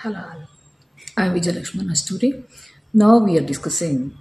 Hello, hello. I'm Vijay Lakshman Asturi. Now we are discussing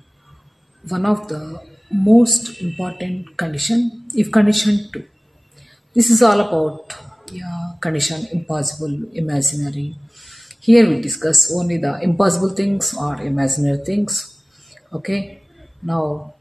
one of the most important condition, if condition two. This is all about yeah, condition impossible, imaginary. Here we discuss only the impossible things or imaginary things. Okay. Now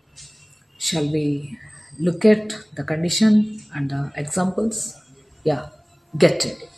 shall we look at the condition and the examples? Yeah, get ready.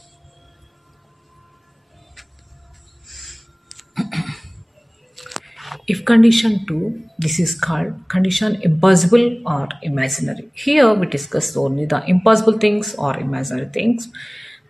If condition 2, this is called condition impossible or imaginary. Here we discuss only the impossible things or imaginary things.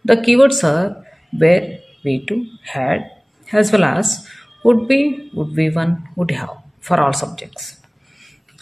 The keywords are where, we to, had, as well as would be, would be one, would have for all subjects.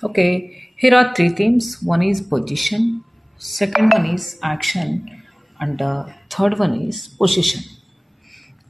Okay, here are three themes. One is position, second one is action, and the third one is position.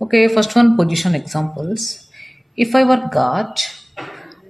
Okay, first one position examples. If I were God,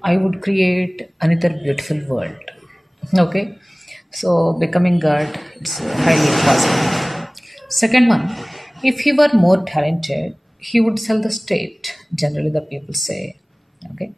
I would create another beautiful world. Okay, so becoming God, it's highly possible. Second one, if he were more talented, he would sell the state. Generally, the people say. Okay,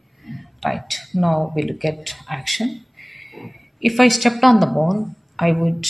right. Now we look at action. If I stepped on the moon, I would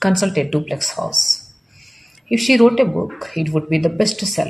consult a duplex house. If she wrote a book, it would be the bestseller.